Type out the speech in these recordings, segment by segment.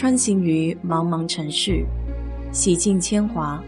穿行于茫茫城市，洗尽铅华，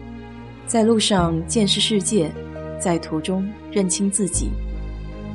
在路上见识世界，在途中认清自己。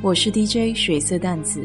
我是 DJ 水色淡子，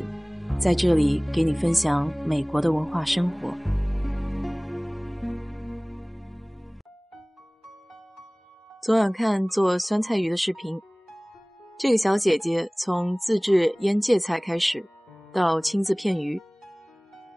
在这里给你分享美国的文化生活。昨晚看做酸菜鱼的视频，这个小姐姐从自制腌芥菜开始，到亲自片鱼，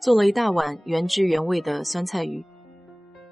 做了一大碗原汁原味的酸菜鱼。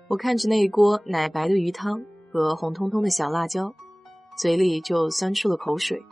我看着那一锅奶白的鱼汤和红彤彤的小辣椒，嘴里就酸出了口水。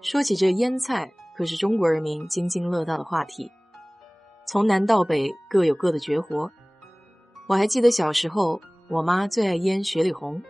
说起这腌菜，可是中国人民津津乐道的话题。从南到北各有各的绝活。我还记得小时候，我妈最爱腌雪里红。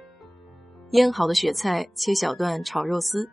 腌好的雪菜切小段炒肉丝，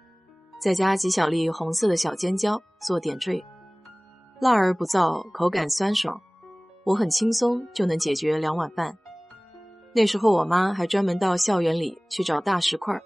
再加几小粒红色的小尖椒做点缀，辣而不燥，口感酸爽。我很轻松就能解决两碗饭。那时候我妈还专门到校园里去找大石块，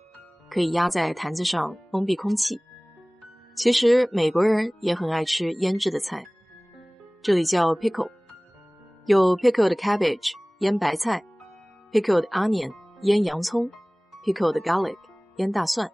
可以压在坛子上封闭空气。其实美国人也很爱吃腌制的菜，这里叫 pickle，有 pickled cabbage 腌白菜，pickled onion 腌洋葱，pickled garlic 腌大蒜。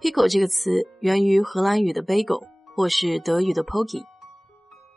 pickle 这个词源于荷兰语的 bagel 或是德语的 poke，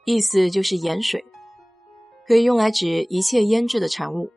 意思就是盐水，可以用来指一切腌制的产物，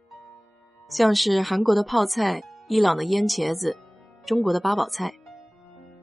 像是韩国的泡菜、伊朗的腌茄子、中国的八宝菜。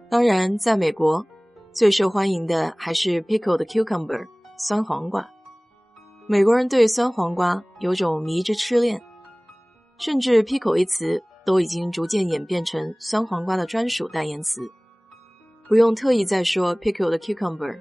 当然，在美国，最受欢迎的还是 pickled cucumber 酸黄瓜。美国人对酸黄瓜有种迷之痴恋，甚至 pickle 一词都已经逐渐演变成酸黄瓜的专属代言词。不用特意再说 pickled cucumber。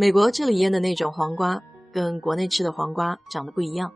美国这里腌的那种黄瓜跟国内吃的黄瓜长得不一样，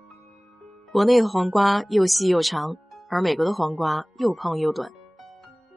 国内的黄瓜又细又长，而美国的黄瓜又胖又短。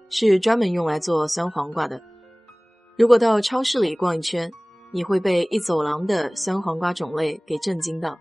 是专门用来做酸黄瓜的。如果到超市里逛一圈，你会被一走廊的酸黄瓜种类给震惊到。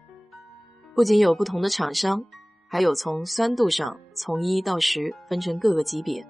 不仅有不同的厂商，还有从酸度上从一到十分成各个级别，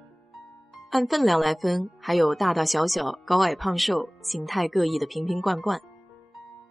按分量来分，还有大大小小、高矮胖瘦、形态各异的瓶瓶罐罐。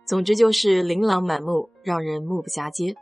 总之就是琳琅满目，让人目不暇接。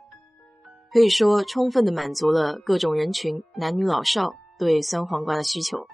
可以说，充分的满足了各种人群，男女老少。对酸黄瓜的需求，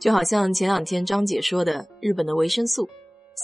就好像前两天张姐说的，日本的维生素，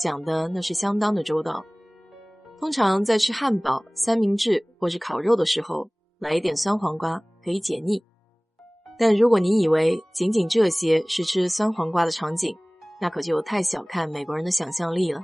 想的那是相当的周到。通常在吃汉堡、三明治或是烤肉的时候，来一点酸黄瓜可以解腻。但如果你以为仅仅这些是吃酸黄瓜的场景，那可就太小看美国人的想象力了。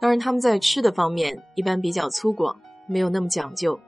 当然，他们在吃的方面一般比较粗犷，没有那么讲究。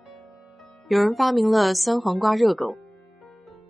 有人发明了酸黄瓜热狗。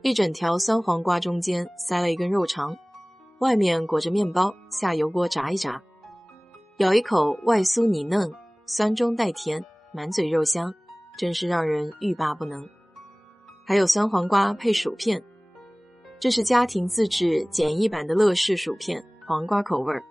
一整条酸黄瓜中间塞了一根肉肠，外面裹着面包，下油锅炸一炸，咬一口外酥里嫩，酸中带甜，满嘴肉香，真是让人欲罢不能。还有酸黄瓜配薯片，这是家庭自制简易版的乐事薯片，黄瓜口味儿。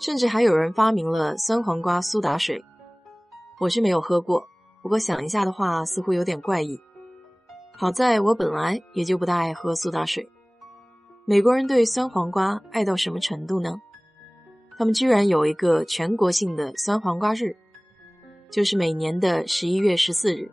甚至还有人发明了酸黄瓜苏打水，我是没有喝过，不过想一下的话，似乎有点怪异。好在我本来也就不大爱喝苏打水。美国人对酸黄瓜爱到什么程度呢？他们居然有一个全国性的酸黄瓜日，就是每年的十一月十四日。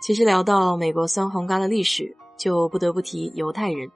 其实聊到美国酸黄瓜的历史，就不得不提犹太人。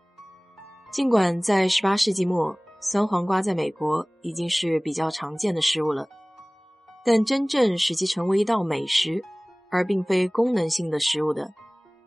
尽管在十八世纪末，酸黄瓜在美国已经是比较常见的食物了，但真正使其成为一道美食，而并非功能性的食物的。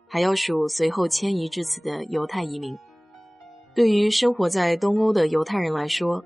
还要数随后迁移至此的犹太移民。对于生活在东欧的犹太人来说，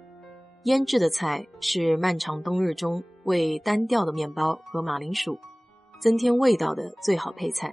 腌制的菜是漫长冬日中为单调的面包和马铃薯增添味道的最好配菜。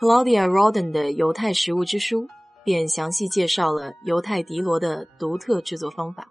Claudia Roden 的《犹太食物之书》便详细介绍了犹太迪罗的独特制作方法。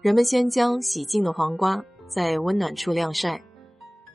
人们先将洗净的黄瓜在温暖处晾晒，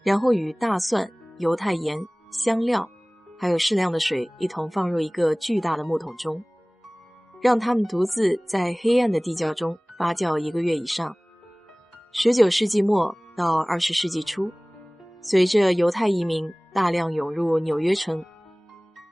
然后与大蒜、犹太盐、香料。还有适量的水一同放入一个巨大的木桶中，让它们独自在黑暗的地窖中发酵一个月以上。十九世纪末到二十世纪初，随着犹太移民大量涌入纽约城，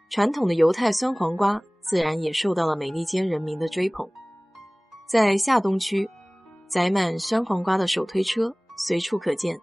传统的犹太酸黄瓜自然也受到了美利坚人民的追捧。在下东区，载满酸黄瓜的手推车随处可见。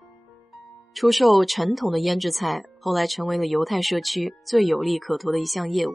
出售传统的腌制菜，后来成为了犹太社区最有利可图的一项业务。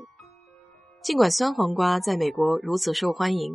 尽管酸黄瓜在美国如此受欢迎，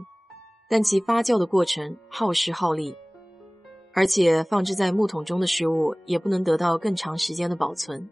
但其发酵的过程耗时耗力，而且放置在木桶中的食物也不能得到更长时间的保存。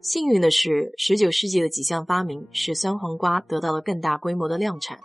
幸运的是，19世纪的几项发明使酸黄瓜得到了更大规模的量产。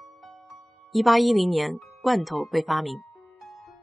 1810年，罐头被发明，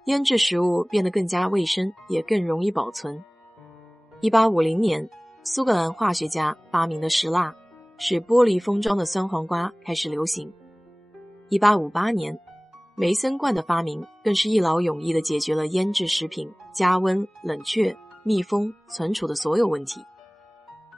腌制食物变得更加卫生，也更容易保存。1850年，苏格兰化学家发明的石蜡，使玻璃封装的酸黄瓜开始流行。1858年，梅森罐的发明更是一劳永逸地解决了腌制食品加温、冷却、密封、存储的所有问题。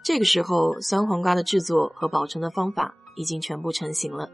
这个时候，酸黄瓜的制作和保存的方法已经全部成型了。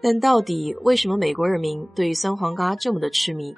但到底为什么美国人民对于酸黄瓜这么的痴迷，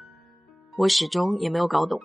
我始终也没有搞懂。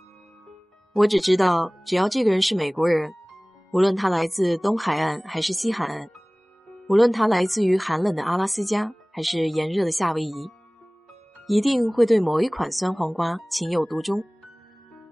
我只知道，只要这个人是美国人，无论他来自东海岸还是西海岸，无论他来自于寒冷的阿拉斯加还是炎热的夏威夷，一定会对某一款酸黄瓜情有独钟。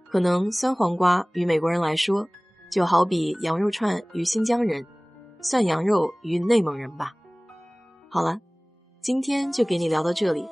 可能酸黄瓜与美国人来说，就好比羊肉串与新疆人，涮羊肉与内蒙人吧。好了，今天就给你聊到这里。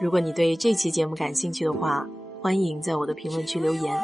如果你对这期节目感兴趣的话，欢迎在我的评论区留言，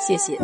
谢谢。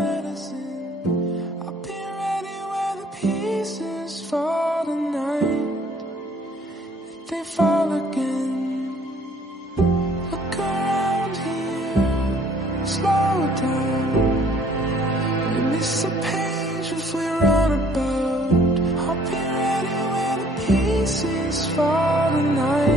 Pieces for the night.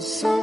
so